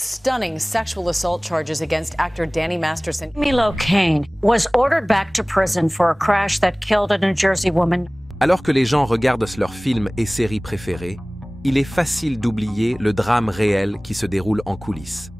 stunning sexual assault charges against actor Danny Masterson. Milo Kane was ordered back to prison for a crash that killed a New Jersey woman. Alors que les gens regardent leurs films et séries préférés, il est facile d'oublier le drame réel qui se déroule en coulisses.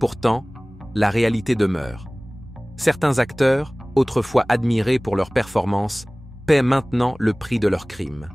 Pourtant, la réalité demeure. Certains acteurs, autrefois admirés pour leur performance, paient maintenant le prix de leurs crimes.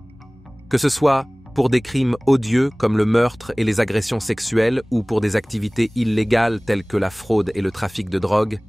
Que ce soit pour des crimes odieux comme le meurtre et les agressions sexuelles ou pour des activités illégales telles que la fraude et le trafic de drogue,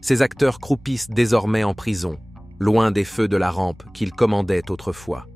ces acteurs croupissent désormais en prison, loin des feux de la rampe qu'ils commandaient autrefois.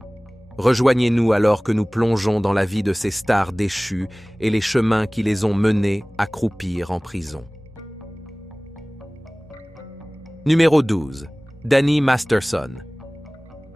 Rejoignez-nous alors que nous plongeons dans la vie de ces stars déchues et les chemins qui les ont menés à croupir en prison. Numéro 12. Danny Masterson.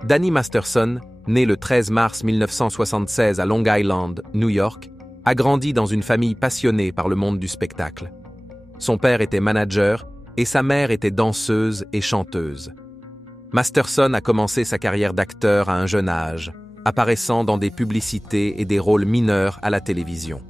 Danny Masterson né le 13 mars 1976 à Long Island, New York, a grandi dans une famille passionnée par le monde du spectacle. Son père était manager et sa mère était danseuse et chanteuse. Masterson a commencé sa carrière d'acteur à un jeune âge, apparaissant dans des publicités et des rôles mineurs à la télévision.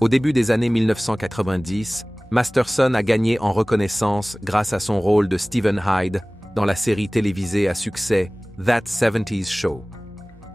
Au début des années 1990, Masterson a gagné en reconnaissance grâce à son rôle de Stephen Hyde dans la série télévisée à succès That 70s Show.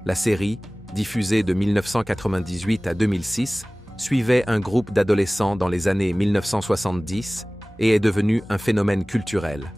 La série, diffusée de 1998 à 2006, suivait un groupe d'adolescents dans les années 1970 et est devenue un phénomène culturel.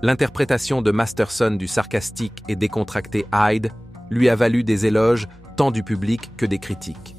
L'interprétation de Masterson du sarcastique et décontracté Hyde lui a valu des éloges tant du public que des critiques.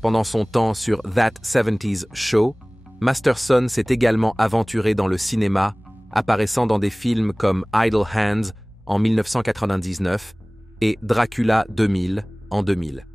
Pendant son temps sur That 70s Show, Masterson s'est également aventuré dans le cinéma, apparaissant dans des films comme Idle Hands en 1999 et Dracula 2000 en 2000.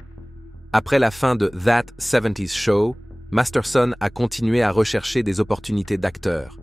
Après la fin de That 70s Show, Masterson a continué à rechercher des opportunités d'acteur.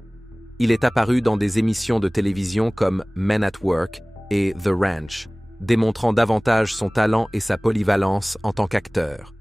Il est apparu dans des émissions de télévision comme Men at Work et The Ranch, démontrant davantage son talent et sa polyvalence en tant qu'acteur.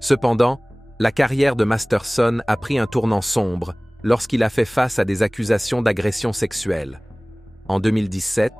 Cependant, la carrière de Masterson a pris un tournant sombre lorsqu'il a fait face à des accusations d'agression sexuelle. En 2017,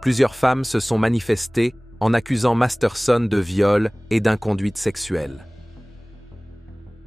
plusieurs femmes se sont manifestées en accusant Masterson de viol et d'inconduite sexuelle.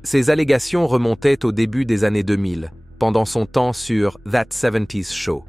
Ces allégations remontaient au début des années 2000, pendant son temps sur That 70s Show.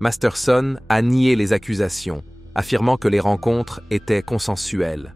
Masterson a nié les accusations, affirmant que les rencontres étaient consensuelles.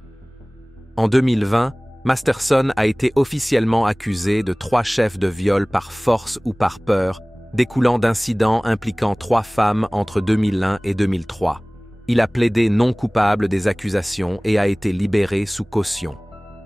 En 2020, Masterson a été officiellement accusé de trois chefs de viol par force ou par peur découlant d'incidents impliquant trois femmes entre 2001 et 2003. Il a plaidé non coupable des accusations et a été libéré sous caution.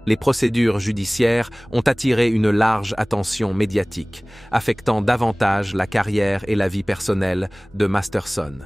Les procédures judiciaires ont attiré une large attention médiatique, affectant davantage la carrière et la vie personnelle de Masterson.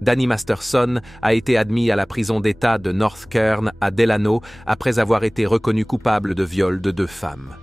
Danny Masterson a été admis à la prison d'État de North Kern à Delano après avoir été reconnu coupable de viol de deux femmes.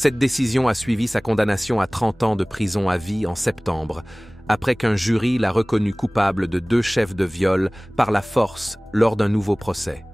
Cette décision a suivi sa condamnation à 30 ans de prison à vie en septembre, après qu'un jury l'a reconnu coupable de deux chefs de viol par la force lors d'un nouveau procès.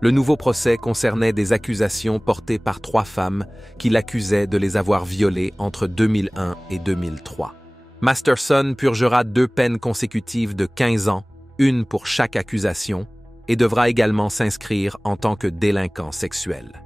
Le nouveau procès concernait des accusations portées par trois femmes qui l'accusaient de les avoir violées entre 2001 et 2003. Masterson purgera deux peines consécutives de 15 ans, une pour chaque accusation, et devra également s'inscrire en tant que délinquant sexuel.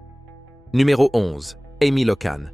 Numéro 11. Amy Locan.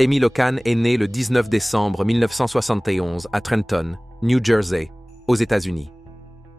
Amy Locan est née le 19 décembre 1971 à Trenton, New Jersey, aux États-Unis.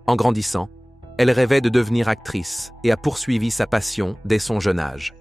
En grandissant, elle rêvait de devenir actrice et a poursuivi sa passion dès son jeune âge.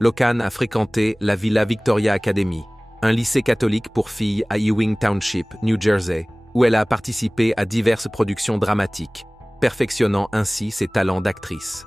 Locan a fréquenté la Villa Victoria Academy, un lycée catholique pour filles à Ewing Township, New Jersey, où elle a participé à diverses productions dramatiques, perfectionnant ainsi ses talents d'actrice.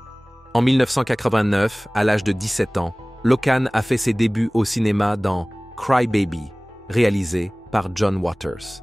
En 1989, à l'âge de 17 ans, Locan a fait ses débuts au cinéma dans Cry Baby, réalisé par John Waters.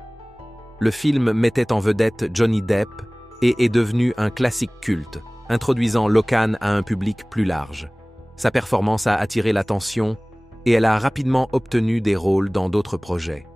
Le film mettait en vedette Johnny Depp et est devenu un classique culte, introduisant Locan à un public plus large. Sa performance a attiré l'attention et elle a rapidement obtenu des rôles dans d'autres projets.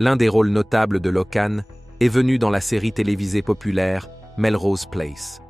L'un des rôles notables de Locan est venu dans la série télévisée populaire Melrose Place.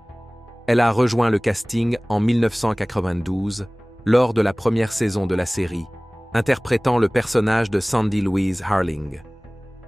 Elle a rejoint le casting en 1992 lors de la première saison de la série, interprétant le personnage de Sandy Louise Harling.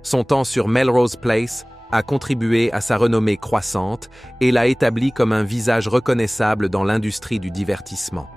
Son temps sur Melrose Place a contribué à sa renommée croissante et l'a établi comme un visage reconnaissable dans l'industrie du divertissement.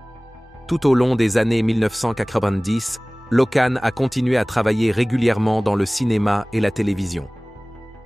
Tout au long des années 1990, Locan a continué à travailler régulièrement dans le cinéma et la télévision.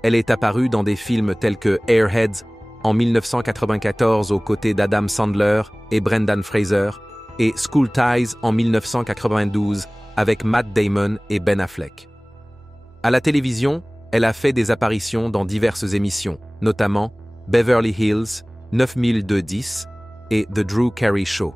Elle est apparue dans des films tels que Airheads en 1994 aux côtés d'Adam Sandler et Brendan Fraser, et School Ties en 1992 avec Matt Damon et Ben Affleck. À la télévision, elle a fait des apparitions dans diverses émissions, notamment Beverly Hills, 900210 et The Drew Carey Show.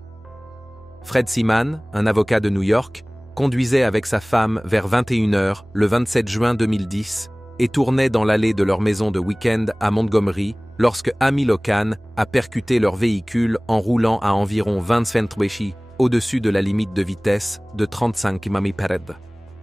Fred Seaman, un avocat de New York, conduisait avec sa femme vers 21h le 27 juin 2010 et tournait dans l'allée de leur maison de week-end à Montgomery lorsque Amy Locan a percuté leur véhicule en roulant à environ 20 centweshi au-dessus de la limite de vitesse de 35 km/h.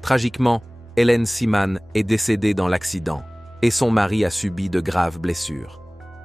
Tragiquement, Hélène Seaman est décédée dans l'accident et son mari a subi de graves blessures.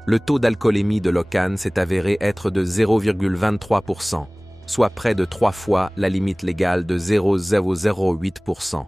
Le taux d'alcoolémie de Locan s'est avéré être de 0,23%, soit près de trois fois la limite légale de 0,008%.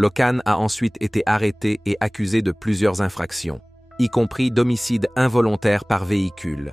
Locan a ensuite été arrêté et accusé de plusieurs infractions, y compris d'homicide involontaire par véhicule.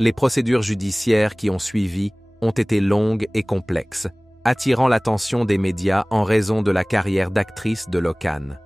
Les procédures judiciaires qui ont suivi ont été longues et complexes, attirant l'attention des médias en raison de la carrière d'actrice de Locan.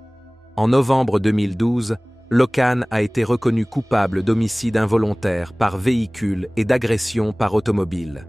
En novembre 2012, Locan a été reconnu coupable d'homicide involontaire par véhicule et d'agression par automobile.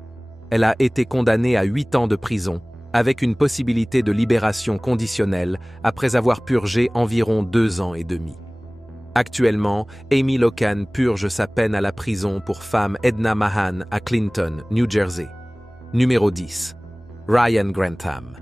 Elle a été condamnée à huit ans de prison avec une possibilité de libération conditionnelle après avoir purgé environ deux ans et demi. Actuellement, Amy Locan purge sa peine à la prison pour femme Edna Mahan à Clinton, New Jersey. Numéro 10. Ryan Grantham.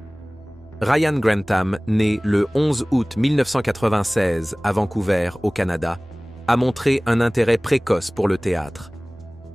Ryan Grantham, né le 11 août 1996 à Vancouver, au Canada, a montré un intérêt précoce pour le théâtre.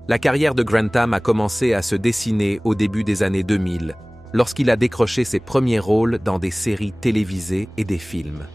La carrière de Grantham a commencé à se dessiner au début des années 2000 lorsqu'il a décroché ses premiers rôles dans des séries télévisées et des films.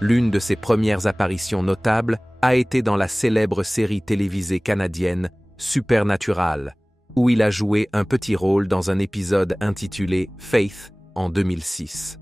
L'une de ses premières apparitions notables a été dans la célèbre série télévisée canadienne Supernatural, où il a joué un petit rôle dans un épisode intitulé Faith en 2006.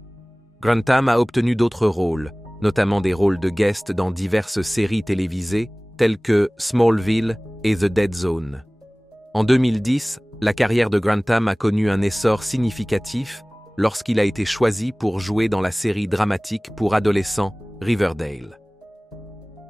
Grantham a obtenu d'autres rôles, notamment des rôles de guest dans diverses séries télévisées telles que Smallville et The Dead Zone. En 2010, la carrière de Grantham a connu un essor significatif lorsqu'il a été choisi pour jouer dans la série dramatique pour adolescents Riverdale.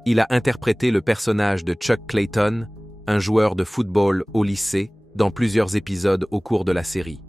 Il a interprété le personnage de Chuck Clayton, un joueur de football au lycée, dans plusieurs épisodes au cours de la série.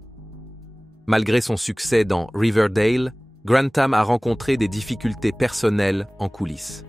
Malgré son succès dans Riverdale, Grantham a rencontré des difficultés personnelles en coulisses.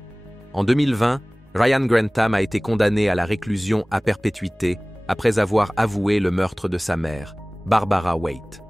En 2020, Ryan Grantham a été condamné à la réclusion à perpétuité après avoir avoué le meurtre de sa mère, Barbara Waite.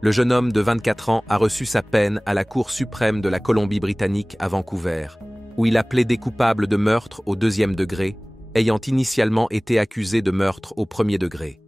Le jeune homme de 24 ans a reçu sa peine à la Cour suprême de la Colombie-Britannique à Vancouver, où il a plaidé coupable de meurtre au deuxième degré, ayant initialement été accusé de meurtre au premier degré.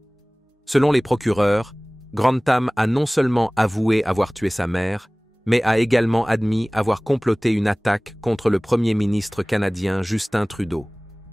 Selon les procureurs, Grantham a non seulement avoué avoir tué sa mère, mais a également admis avoir comploté une attaque contre le premier ministre canadien Justin Trudeau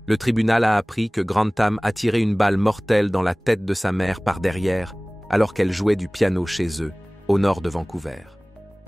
le tribunal a appris que Grantham a tiré une balle mortelle dans la tête de sa mère par derrière, alors qu'elle jouait du piano chez eux, au nord de Vancouver.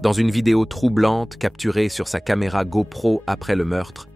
Dans une vidéo troublante capturée sur sa caméra GoPro après le meurtre,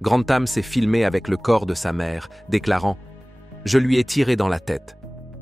Grantham s'est filmé avec le corps de sa mère, déclarant ⁇ Je lui ai tiré dans la tête.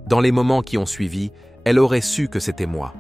Dans les moments qui ont suivi, elle aurait su que c'était moi.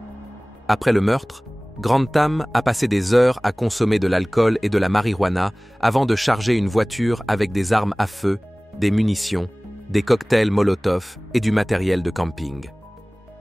Après le meurtre, Grantham a passé des heures à consommer de l'alcool et de la marijuana avant de charger une voiture avec des armes à feu, des munitions, des cocktails Molotov et du matériel de camping.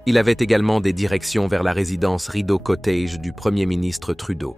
Il avait également des directions vers la résidence Rideau Cottage du Premier ministre Trudeau.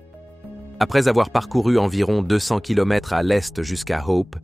Après avoir parcouru environ 200 km à l'est jusqu'à Hope,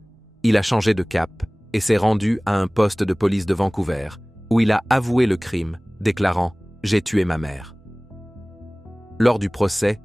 il a changé de cap et s'est rendu à un poste de police de Vancouver, où il a avoué le crime, déclarant ⁇ J'ai tué ma mère ⁇ lors du procès,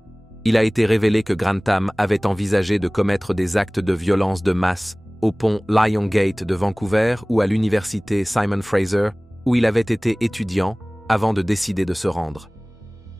il a été révélé que Grantham avait envisagé de commettre des actes de violence de masse au pont Lion Gate de Vancouver ou à l'université Simon Fraser, où il avait été étudiant avant de décider de se rendre.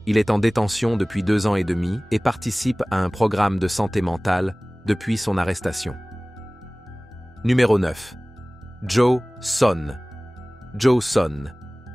Il est en détention depuis deux ans et demi et participe à un programme de santé mentale depuis son arrestation. Numéro 9. Joe Son. Joe Son,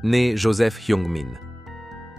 né Joseph Hyungmin.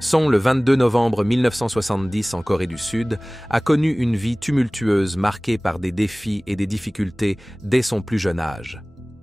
Son, le 22 novembre 1970 en Corée du Sud, a connu une vie tumultueuse marquée par des défis et des difficultés dès son plus jeune âge.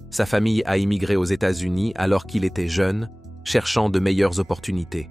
Sa famille a immigré aux États-Unis alors qu'il était jeune, cherchant de meilleures opportunités.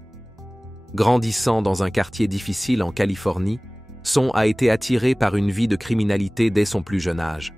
Grandissant dans un quartier difficile en Californie, Son a été attiré par une vie de criminalité dès son plus jeune âge.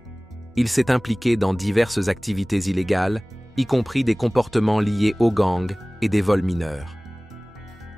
Il s'est impliqué dans diverses activités illégales, y compris des comportements liés aux gangs et des vols mineurs.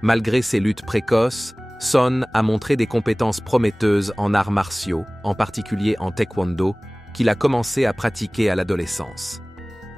Malgré ses luttes précoces, Son a montré des compétences prometteuses en arts martiaux, en particulier en taekwondo, qu'il a commencé à pratiquer à l'adolescence.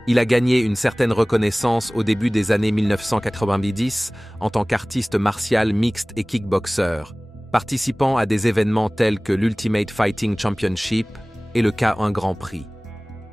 Il a gagné une certaine reconnaissance au début des années 1990 en tant qu'artiste martial mixte et kickboxer, participant à des événements tels que l'Ultimate Fighting Championship et le K1 Grand Prix.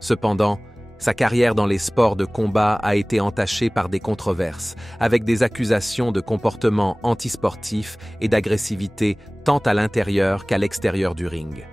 Cependant, sa carrière dans les sports de combat a été entachée par des controverses, avec des accusations de comportement antisportif et d'agressivité tant à l'intérieur qu'à l'extérieur du ring.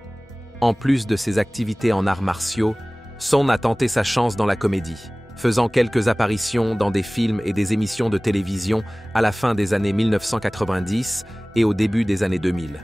En plus de ses activités en arts martiaux, son a tenté sa chance dans la comédie, faisant quelques apparitions dans des films et des émissions de télévision à la fin des années 1990 et au début des années 2000.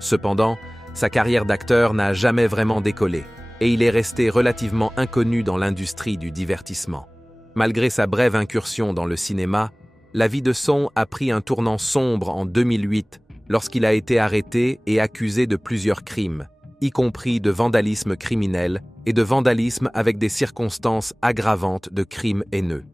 Cependant, sa carrière d'acteur n'a jamais vraiment décollé, et il est resté relativement inconnu dans l'industrie du divertissement. Malgré sa brève incursion dans le cinéma, la vie de Son a pris un tournant sombre en 2008 lorsqu'il a été arrêté et accusé de plusieurs crimes, y compris de vandalisme criminel et de vandalisme avec des circonstances aggravantes de crimes haineux.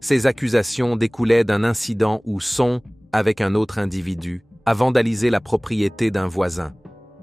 Ces accusations découlaient d'un incident où Son, avec un autre individu, a vandalisé la propriété d'un voisin.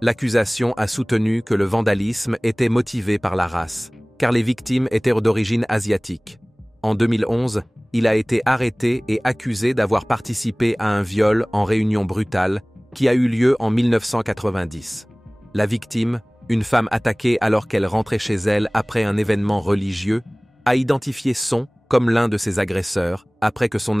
L'accusation a soutenu que le vandalisme était motivé par la race, car les victimes étaient d'origine asiatique. En 2011, il a été arrêté et accusé d'avoir participé à un viol en réunion brutale qui a eu lieu en 1990. La victime, une femme attaquée alors qu'elle rentrait chez elle après un événement religieux, a identifié Son comme l'un de ses agresseurs après que son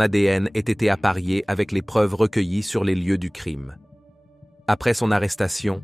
ADN ait été apparié avec les preuves recueillies sur les lieux du crime. Après son arrestation,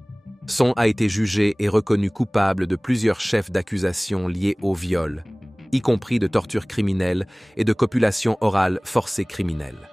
Son a été jugé et reconnu coupable de plusieurs chefs d'accusation liés au viol, y compris de torture criminelle et de copulation orale forcée criminelle.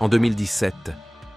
En 2017,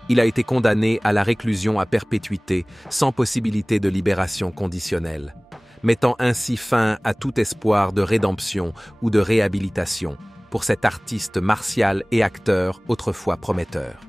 il a été condamné à la réclusion à perpétuité sans possibilité de libération conditionnelle, mettant ainsi fin à tout espoir de rédemption ou de réhabilitation pour cet artiste martial et acteur autrefois prometteur.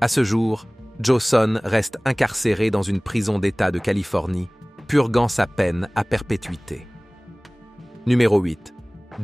À ce jour, Son reste incarcéré dans une prison d'État de Californie, purgant sa peine à perpétuité. Numéro 8.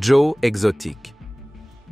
Joe Exotic.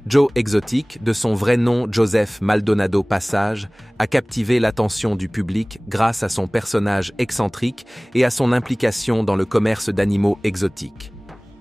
Joe Exotic, de son vrai nom Joseph Maldonado Passage, a captivé l'attention du public grâce à son personnage excentrique et à son implication dans le commerce d'animaux exotiques.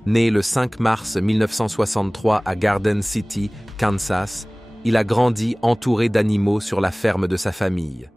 Né le 5 mars 1963 à Garden City, Kansas, il a grandi entouré d'animaux sur la ferme de sa famille.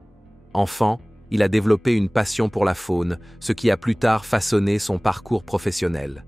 Enfant, il a développé une passion pour la faune, ce qui a plus tard façonné son parcours professionnel.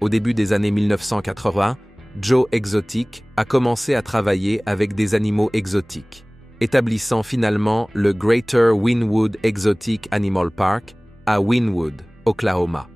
Au début des années 1980, Joe Exotic a commencé à travailler avec des animaux exotiques, établissant finalement le Greater Wynwood Exotic Animal Park à Wynwood, Oklahoma.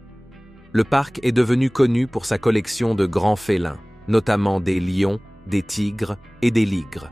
Le parc est devenu connu pour sa collection de grands félins, notamment des lions, des tigres et des ligres.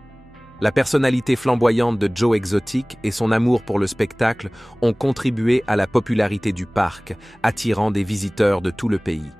La personnalité flamboyante de Joe Exotic et son amour pour le spectacle ont contribué à la popularité du parc, attirant des visiteurs de tout le pays.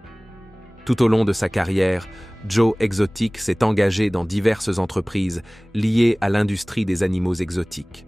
Tout au long de sa carrière, Joe Exotic s'est engagé dans diverses entreprises liées à l'industrie des animaux exotiques.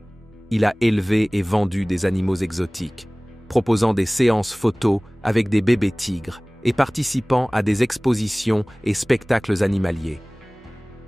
Il a élevé et vendu des animaux exotiques, proposant des séances photos avec des bébés tigres et participant à des expositions et spectacles animaliers.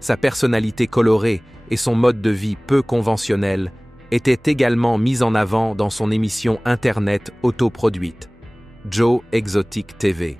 Sa personnalité colorée et son mode de vie peu conventionnel étaient également mis en avant dans son émission Internet autoproduite, Joe Exotic TV.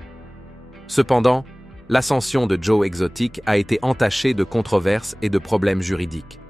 Cependant, l'ascension de Joe Exotic a été entachée de controverses et de problèmes juridiques.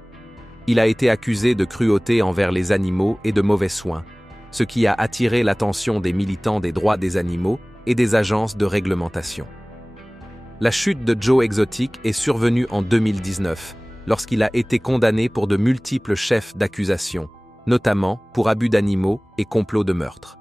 Il a été accusé de cruauté envers les animaux et de mauvais soins, ce qui a attiré l'attention des militants des droits des animaux et des agences de réglementation. La chute de Joe Exotic est survenue en 2019, lorsqu'il a été condamné pour de multiples chefs d'accusation, notamment pour abus d'animaux et complot de meurtre.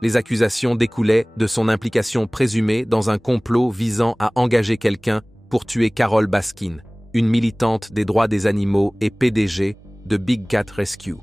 Les accusations découlaient de son implication présumée dans un complot visant à engager quelqu'un pour tuer Carol Baskin, une militante des droits des animaux et PDG de Big Cat Rescue.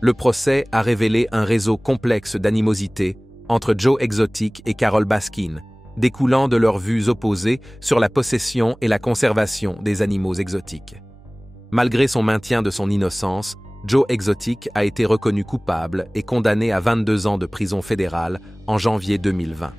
Le procès a révélé un réseau complexe d'animosité entre Joe Exotic et Carol Baskin, découlant de leurs vues opposées sur la possession et la conservation des animaux exotiques. Malgré son maintien de son innocence, Joe Exotic a été reconnu coupable et condamné à 22 ans de prison fédérale en janvier 2020.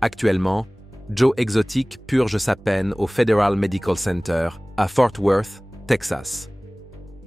Actuellement, Joe Exotic purge sa peine au Federal Medical Center à Fort Worth, Texas.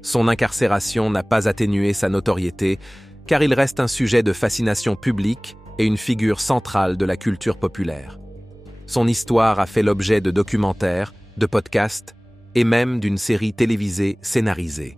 Son incarcération n'a pas atténué sa notoriété car il reste un sujet de fascination publique et une figure centrale de la culture populaire. Son histoire a fait l'objet de documentaires, de podcasts et même d'une série télévisée scénarisée.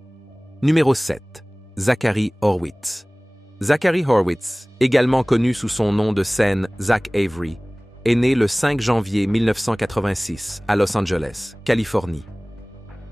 Numéro 7. Zachary Horwitz. Zachary Horwitz, également connu sous son nom de scène Zach Avery, est né le 5 janvier 1986 à Los Angeles, Californie.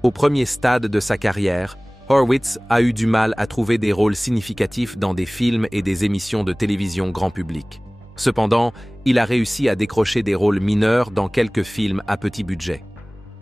Au premier stade de sa carrière, Horwitz a eu du mal à trouver des rôles significatifs dans des films et des émissions de télévision grand public. Cependant, il a réussi à décrocher des rôles mineurs dans quelques films à petit budget.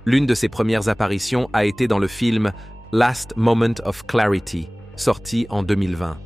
L'une de ses premières apparitions a été dans le film Last Moment of Clarity, sorti en 2020.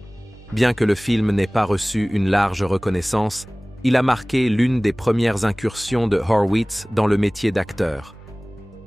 Bien que le film n'ait pas reçu une large reconnaissance, il a marqué l'une des premières incursions de Horwitz dans le métier d'acteur.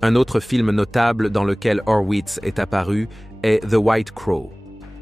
Un autre film notable dans lequel Horwitz est apparu est The White Crow,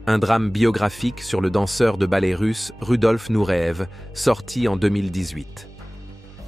un drame biographique sur le danseur de ballet russe Rudolf Nureyev, sorti en 2018.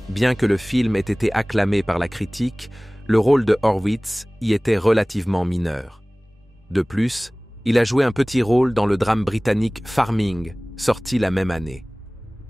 Bien que le film ait été acclamé par la critique, le rôle de Horwitz y était relativement mineur. De plus, il a joué un petit rôle dans le drame britannique Farming, sorti la même année.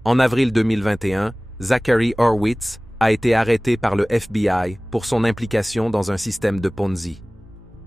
En avril 2021, Zachary Horwitz a été arrêté par le FBI pour son implication dans un système de Ponzi.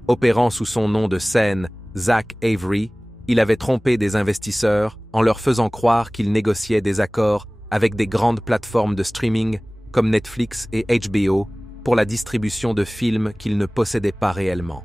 Opérant sous son nom de scène Zach Avery, il avait trompé des investisseurs en leur faisant croire qu'il négociait des accords avec des grandes plateformes de streaming comme Netflix et HBO pour la distribution de films qu'il ne possédait pas réellement.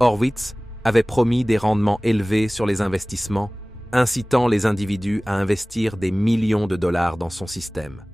Horwitz avait promis des rendements élevés sur les investissements, incitant les individus à investir des millions de dollars dans son système.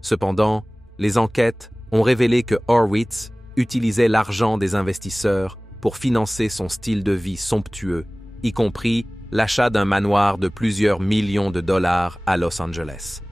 Cependant, les enquêtes ont révélé que Horwitz utilisait l'argent des investisseurs pour financer son style de vie somptueux, y compris l'achat d'un manoir de plusieurs millions de dollars à Los Angeles.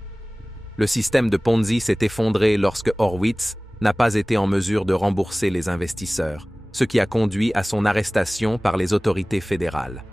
Le système de Ponzi s'est effondré lorsque Horwitz n'a pas été en mesure de rembourser les investisseurs, ce qui a conduit à son arrestation par les autorités fédérales.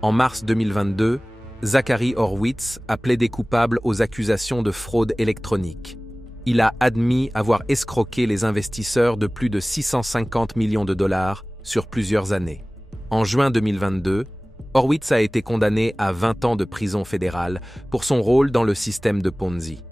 En mars 2022, Zachary Horwitz a plaidé coupable aux accusations de fraude électronique. Il a admis avoir escroqué les investisseurs de plus de 650 millions de dollars sur plusieurs années. En juin 2022, Horwitz a été condamné à 20 ans de prison fédérale pour son rôle dans le système de Ponzi.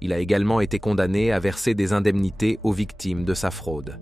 Il a également été condamné à verser des indemnités aux victimes de sa fraude.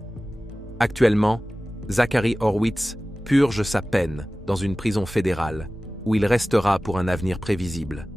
Actuellement, Zachary Horwitz purge sa peine dans une prison fédérale, où il restera pour un avenir prévisible.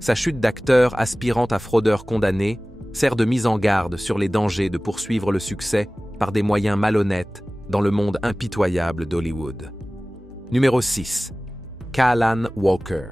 Sa chute d'acteur aspirant à fraudeur condamné sert de mise en garde sur les dangers de poursuivre le succès par des moyens malhonnêtes dans le monde impitoyable d'Hollywood. Numéro 6. Kalan Walker.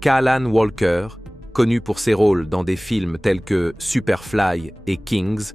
Kalan Walker, connu pour ses rôles dans des films tels que Superfly et Kings,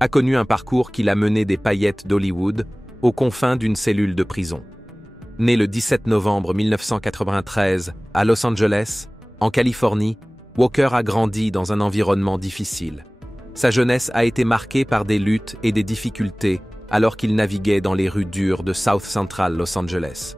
a connu un parcours qui l'a mené des paillettes d'Hollywood aux confins d'une cellule de prison. Né le 17 novembre 1993 à Los Angeles, en Californie, Walker a grandi dans un environnement difficile. Sa jeunesse a été marquée par des luttes et des difficultés alors qu'il naviguait dans les rues dures de South Central Los Angeles.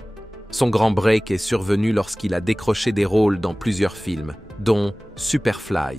Son grand break est survenu lorsqu'il a décroché des rôles dans plusieurs films, dont Superfly,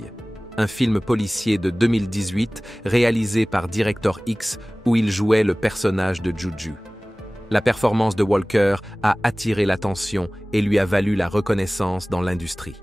un film policier de 2018 réalisé par Director X où il jouait le personnage de Juju. La performance de Walker a attiré l'attention et lui a valu la reconnaissance dans l'industrie.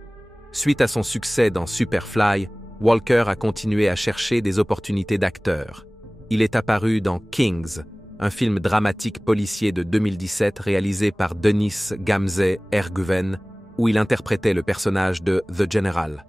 Suite à son succès dans Superfly, Walker a continué à chercher des opportunités d'acteur. Il est apparu dans Kings, un film dramatique policier de 2017 réalisé par Denis Gamze Erguven, où il interprétait le personnage de The General.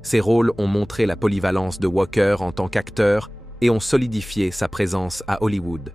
Ces rôles ont montré la polyvalence de Walker en tant qu'acteur et ont solidifié sa présence à Hollywood.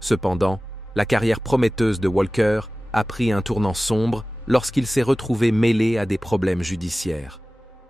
Cependant, la carrière prometteuse de Walker a pris un tournant sombre lorsqu'il s'est retrouvé mêlé à des problèmes judiciaires.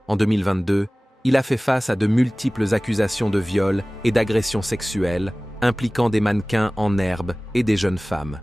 En 2022, il a fait face à de multiples accusations de viol et d'agressions sexuelles impliquant des mannequins en herbe et des jeunes femmes.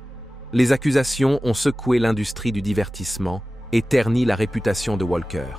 Les accusations ont secoué l'industrie du divertissement et terni la réputation de Walker.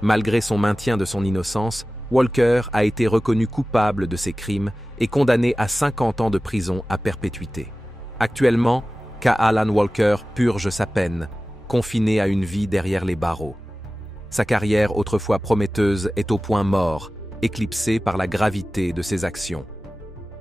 Malgré son maintien de son innocence, Walker a été reconnu coupable de ces crimes et condamné à 50 ans de prison à perpétuité. Actuellement, K. Alan Walker purge sa peine, confiné à une vie derrière les barreaux. Sa carrière autrefois prometteuse est au point mort, éclipsée par la gravité de ses actions.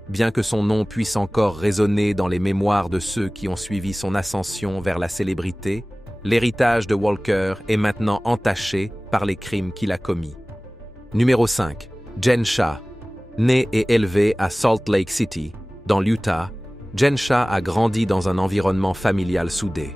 Bien que son nom puisse encore résonner dans les mémoires de ceux qui ont suivi son ascension vers la célébrité, l'héritage de Walker est maintenant entaché par les crimes qu'il a commis. Numéro 5. Jen Shah. Née et élevée à Salt Lake City, dans l'Utah, Jen Shah a grandi dans un environnement familial soudé.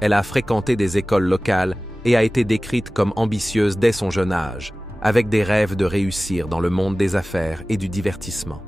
Elle a fréquenté des écoles locales et a été décrite comme ambitieuse dès son jeune âge, avec des rêves de réussir dans le monde des affaires et du divertissement.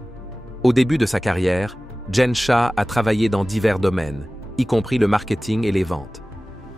Au début de sa carrière, Jen Shah a travaillé dans divers domaines, y compris le marketing et les ventes.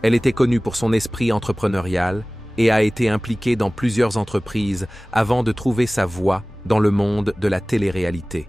Elle était connue pour son esprit entrepreneurial et a été impliquée dans plusieurs entreprises avant de trouver sa voie dans le monde de la télé-réalité.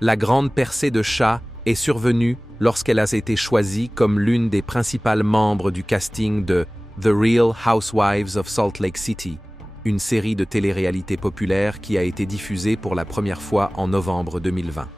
La grande percée de Shah est survenue lorsqu'elle a été choisie comme l'une des principales membres du casting de The Real Housewives of Salt Lake City, une série de télé-réalité populaire qui a été diffusée pour la première fois en novembre 2020.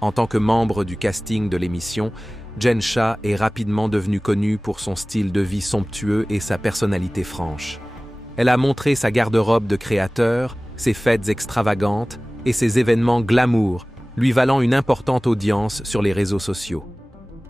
En tant que membre du casting de l'émission, Jen Shah est rapidement devenue connue pour son style de vie somptueux et sa personnalité franche. Elle a montré sa garde-robe de créateur, ses fêtes extravagantes et ses événements glamour, lui valant une importante audience sur les réseaux sociaux.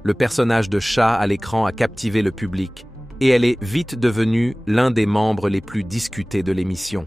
Le personnage de Shah à l'écran a captivé le public, et elle est vite devenue l'un des membres les plus discutés de l'émission.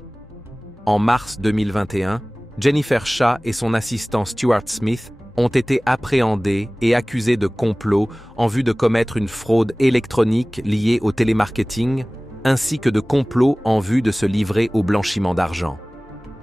En mars 2021, Jennifer Shah et son assistant Stuart Smith ont été appréhendés et accusés de complot en vue de commettre une fraude électronique liée au télémarketing, ainsi que de complot en vue de se livrer au blanchiment d'argent.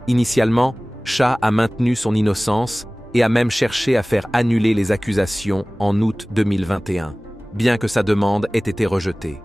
Initialement, Shah a maintenu son innocence et a même cherché à faire annuler les accusations en août 2021, bien que sa demande ait été rejetée.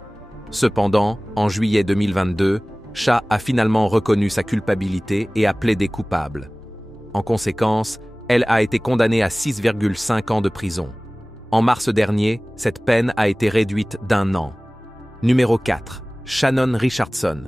Cependant, en juillet 2022, Shah a finalement reconnu sa culpabilité et a plaidé coupable. En conséquence, elle a été condamnée à 6,5 ans de prison. En mars dernier, cette peine a été réduite d'un an. Numéro 4. Shannon Richardson.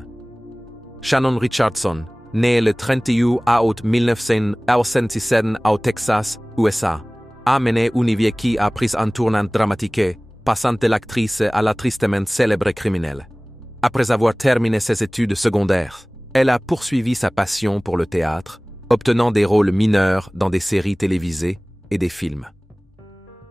Shannon Richardson, née le 31 août 1967 au Texas, USA, a mené une vie qui a pris un tournant dramatique passant de l'actrice à la tristement célèbre criminelle. Après avoir terminé ses études secondaires, elle a poursuivi sa passion pour le théâtre, obtenant des rôles mineurs dans des séries télévisées et des films.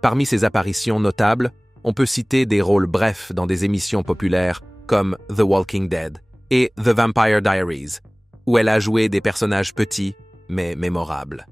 Parmi ses apparitions notables, on peut citer des rôles brefs dans des émissions populaires comme The Walking Dead et The Vampire Diaries, où elle a joué des personnages petits mais mémorables.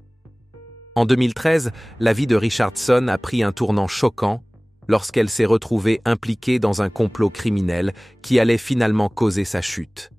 En 2013, la vie de Richardson a pris un tournant choquant lorsqu'elle s'est retrouvée impliquée dans un complot criminel qui allait finalement causer sa chute.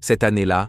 Cette année-là,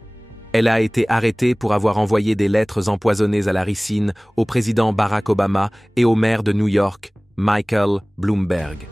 elle a été arrêtée pour avoir envoyé des lettres empoisonnées à la ricine au président Barack Obama et au maire de New York, Michael Bloomberg.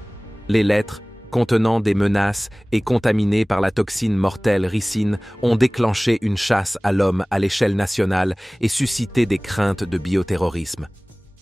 Les lettres, contenant des menaces et contaminées par la toxine mortelle ricine, ont déclenché une chasse à l'homme à l'échelle nationale et suscité des craintes de bioterrorisme.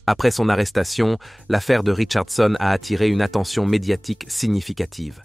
Après son arrestation, l'affaire de Richardson a attiré une attention médiatique significative,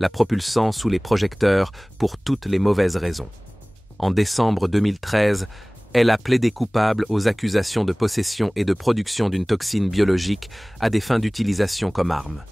la propulsant sous les projecteurs pour toutes les mauvaises raisons. En décembre 2013, elle a plaidé coupable aux accusations de possession et de production d'une toxine biologique à des fins d'utilisation comme arme.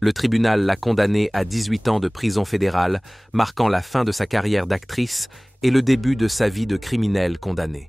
Le tribunal l'a condamnée à 18 ans de prison fédérale, marquant la fin de sa carrière d'actrice et le début de sa vie de criminelle condamnée.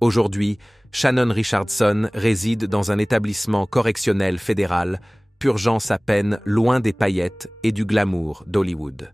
Aujourd'hui, Shannon Richardson réside dans un établissement correctionnel fédéral, purgeant sa peine loin des paillettes et du glamour d'Hollywood.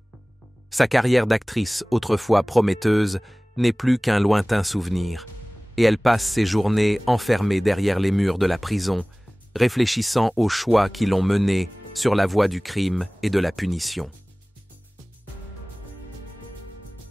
Sa carrière d'actrice autrefois prometteuse n'est plus qu'un lointain souvenir, et elle passe ses journées enfermée derrière les murs de la prison, réfléchissant aux choix qui l'ont menée sur la voie du crime et de la punition.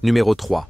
Numéro 3.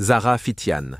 Zara Fitian.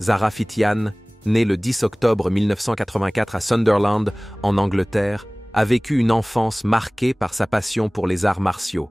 Zara Fitian né le 10 octobre 1984 à Sunderland, en Angleterre, a vécu une enfance marquée par sa passion pour les arts martiaux.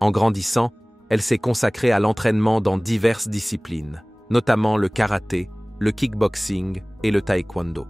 En grandissant, elle s'est consacrée à l'entraînement dans diverses disciplines, notamment le karaté, le kickboxing et le taekwondo.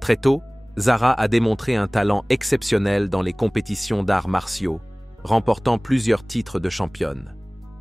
Très tôt, Zara a démontré un talent exceptionnel dans les compétitions d'arts martiaux, remportant plusieurs titres de championne.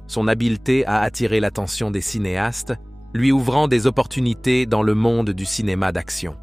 Son habileté a attiré l'attention des cinéastes lui ouvrant des opportunités dans le monde du cinéma d'action.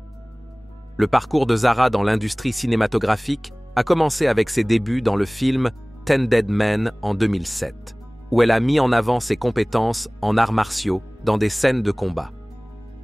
Le parcours de Zara dans l'industrie cinématographique a commencé avec ses débuts dans le film Ten Dead Men en 2007, où elle a mis en avant ses compétences en arts martiaux dans des scènes de combat.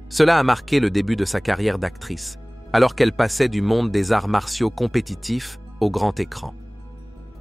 Cela a marqué le début de sa carrière d'actrice, alors qu'elle passait du monde des arts martiaux compétitifs au grand écran.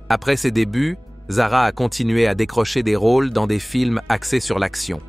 Après ses débuts, Zara a continué à décrocher des rôles dans des films axés sur l'action,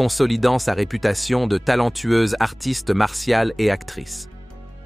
consolidant sa réputation de talentueuse artiste martiale et actrice.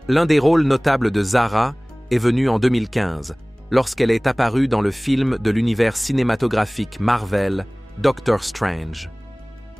L'un des rôles notables de Zara est venu en 2015, lorsqu'elle est apparue dans le film de l'univers cinématographique Marvel, Doctor Strange.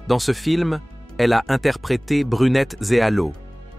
Dans ce film, elle a interprété Brunette Zéalo,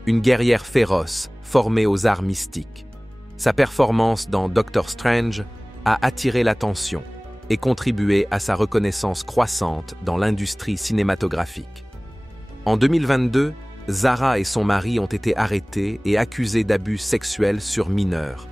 une guerrière féroce formée aux arts mystiques. Sa performance dans Doctor Strange a attiré l'attention et contribué à sa reconnaissance croissante dans l'industrie cinématographique. En 2022, Zara et son mari ont été arrêtés et accusés d'abus sexuels sur mineurs.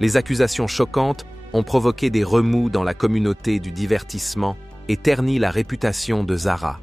Les accusations choquantes ont provoqué des remous dans la communauté du divertissement et terni la réputation de Zara.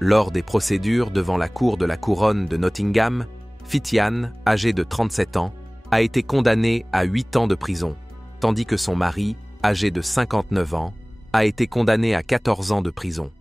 Lors des procédures devant la Cour de la Couronne de Nottingham, Fitian, âgé de 37 ans, a été condamné à 8 ans de prison, tandis que son mari, âgé de 59 ans, a été condamné à 14 ans de prison.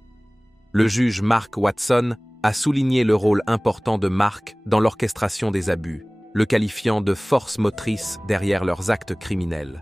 Le juge Mark Watson a souligné le rôle important de Mark dans l'orchestration des abus, le qualifiant de force motrice derrière leurs actes criminels.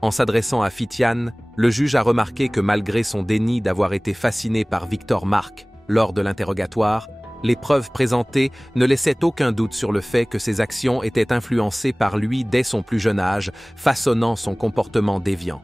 En s'adressant à Fitian, le juge a remarqué que malgré son déni d'avoir été fasciné par Victor Mark lors de l'interrogatoire, les preuves présentées ne laissaient aucun doute sur le fait que ses actions étaient influencées par lui dès son plus jeune âge, façonnant son comportement déviant.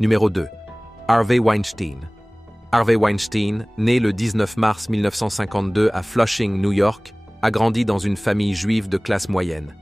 Numéro 2. Harvey Weinstein. Harvey Weinstein, né le 19 mars 1952 à Flushing, New York, a grandi dans une famille juive de classe moyenne.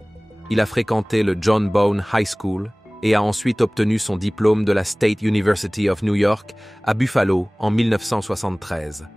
Il a fréquenté le John Bone High School et a ensuite obtenu son diplôme de la State University of New York à Buffalo en 1973.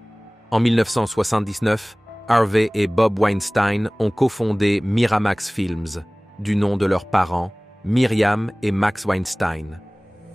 En 1979, Harvey et Bob Weinstein ont cofondé Miramax Films, du nom de leurs parents, Myriam et Max Weinstein.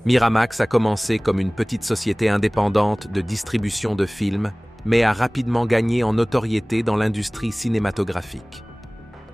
Miramax a commencé comme une petite société indépendante de distribution de films, mais a rapidement gagné en notoriété dans l'industrie cinématographique.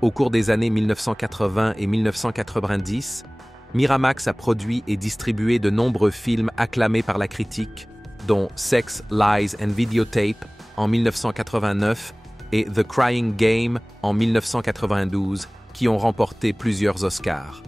Au cours des années 1980 et 1990, Miramax a produit et distribué de nombreux films acclamés par la critique, dont Sex, Lies and Videotape en 1989 et The Crying Game en 1992, qui ont remporté plusieurs Oscars.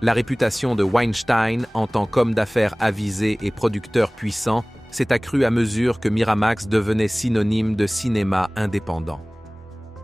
La réputation de Weinstein en tant qu'homme d'affaires avisé et producteur puissant s'est accrue à mesure que Miramax devenait synonyme de cinéma indépendant.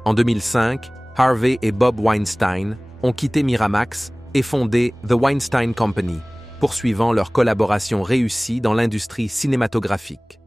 En 2005, Harvey et Bob Weinstein ont quitté Miramax et fondé The Weinstein Company, poursuivant leur collaboration réussie dans l'industrie cinématographique.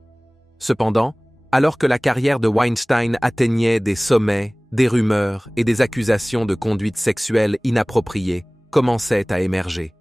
Cependant, alors que la carrière de Weinstein atteignait des sommets, des rumeurs et des accusations de conduite sexuelle inappropriée commençaient à émerger.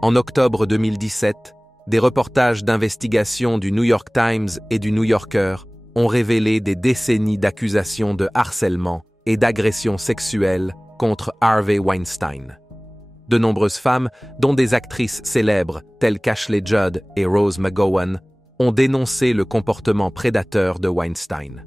En octobre 2017, des reportages d'investigation du New York Times et du New Yorker ont révélé des décennies d'accusations de harcèlement et d'agressions sexuelles contre Harvey Weinstein. De nombreuses femmes, dont des actrices célèbres telles qu'Ashley Judd et Rose McGowan, ont dénoncé le comportement prédateur de Weinstein.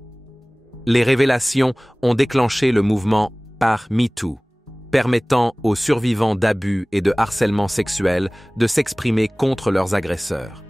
Les révélations ont déclenché le mouvement par MeToo, permettant aux survivants d'abus et de harcèlement sexuel de s'exprimer contre leurs agresseurs.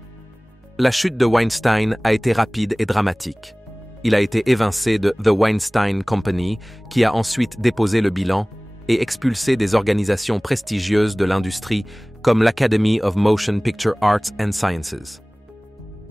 La chute de Weinstein a été rapide et dramatique. Il a été évincé de The Weinstein Company, qui a ensuite déposé le bilan et expulsé des organisations prestigieuses de l'industrie comme l'Academy of Motion Picture Arts and Sciences.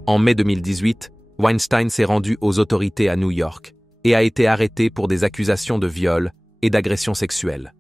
En mai 2018, Weinstein s'est rendu aux autorités à New York et a été arrêté pour des accusations de viol et d'agression sexuelle.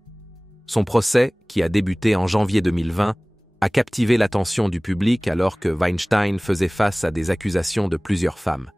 Son procès, qui a débuté en janvier 2020, a captivé l'attention du public alors que Weinstein faisait face à des accusations de plusieurs femmes.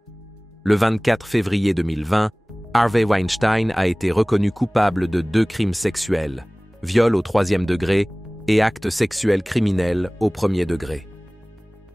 Le 24 février 2020, Harvey Weinstein a été reconnu coupable de deux crimes sexuels, viol au troisième degré et acte sexuel criminel au premier degré.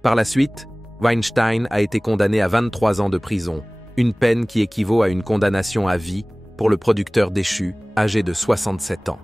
Par la suite, Weinstein a été condamné à 23 ans de prison, une peine qui équivaut à une condamnation à vie pour le producteur déchu, âgé de 67 ans.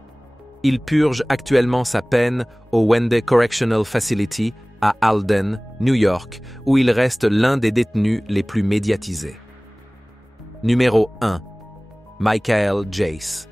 Il purge actuellement sa peine au Wende Correctional Facility à Alden, New York, où il reste l'un des détenus les plus médiatisés. Numéro 1. Michael Jace.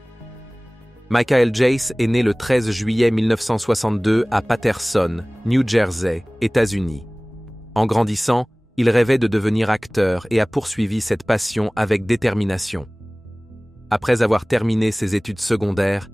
Michael Jace est né le 13 juillet 1962 à Patterson, New Jersey, États-Unis. En grandissant, il rêvait de devenir acteur et a poursuivi cette passion avec détermination. Après avoir terminé ses études secondaires,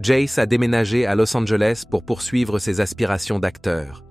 Jace a déménagé à Los Angeles pour poursuivre ses aspirations d'acteur.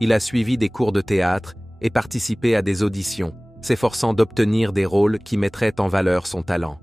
Il a suivi des cours de théâtre et participé à des auditions, s'efforçant d'obtenir des rôles qui mettraient en valeur son talent.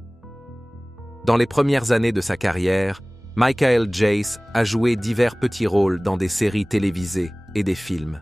Dans les premières années de sa carrière, Michael Jace a joué divers petits rôles dans des séries télévisées et des films.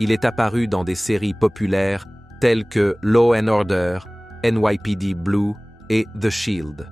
Il est apparu dans des séries populaires telles que Law and Order, NYPD Blue et The Shield.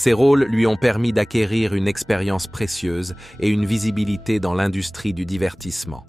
Ces rôles lui ont permis d'acquérir une expérience précieuse et une visibilité dans l'industrie du divertissement.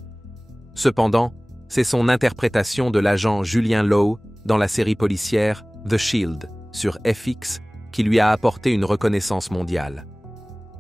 Cependant, c'est son interprétation de l'agent Julien Lowe dans la série policière The Shield sur FX qui lui a apporté une reconnaissance mondiale.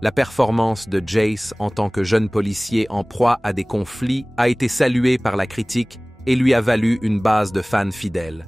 La performance de Jace en tant que jeune policier en proie à des conflits a été saluée par la critique et lui a valu une base de fans fidèles.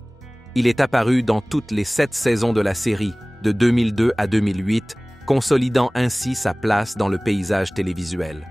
Il est apparu dans toutes les sept saisons de la série, de 2002 à 2008, consolidant ainsi sa place dans le paysage télévisuel.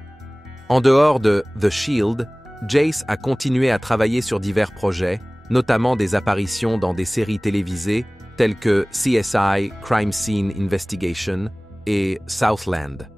En dehors de The Shield, Jace a continué à travailler sur divers projets, notamment des apparitions dans des séries télévisées tels que CSI Crime Scene Investigation et Southland.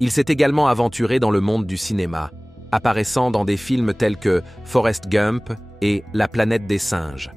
Il s'est également aventuré dans le monde du cinéma, apparaissant dans des films tels que Forrest Gump et La planète des singes.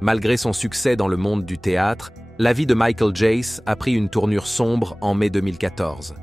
Malgré son succès dans le monde du théâtre, la vie de Michael Jace a pris une tournure sombre en mai 2014.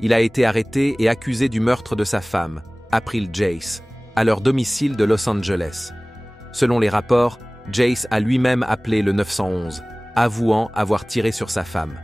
Il a été arrêté et accusé du meurtre de sa femme, April Jace, à leur domicile de Los Angeles. Selon les rapports, Jace a lui-même appelé le 911, avouant avoir tiré sur sa femme.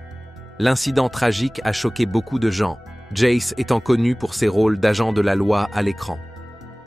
L'incident tragique a choqué beaucoup de gens, Jace étant connu pour ses rôles d'agent de la loi à l'écran.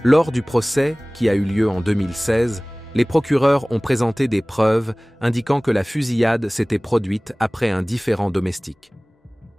Lors du procès, qui a eu lieu en 2016, les procureurs ont présenté des preuves indiquant que la fusillade s'était produite après un différend domestique.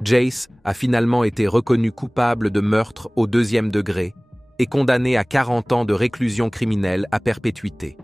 Jace a finalement été reconnu coupable de meurtre au deuxième degré et condamné à 40 ans de réclusion criminelle à perpétuité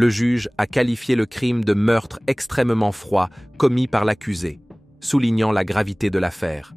le juge a qualifié le crime de meurtre extrêmement froid commis par l'accusé, soulignant la gravité de l'affaire.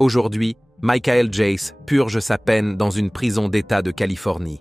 Aujourd'hui, Michael Jace purge sa peine dans une prison d'État de Californie.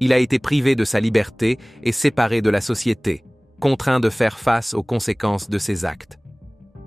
Il a été privé de sa liberté et séparé de la société, contraint de faire face aux conséquences de ses actes.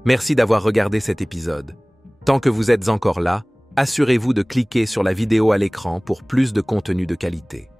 Merci d'avoir regardé cet épisode. Tant que vous êtes encore là, assurez-vous de cliquer sur la vidéo à l'écran pour plus de contenu de qualité.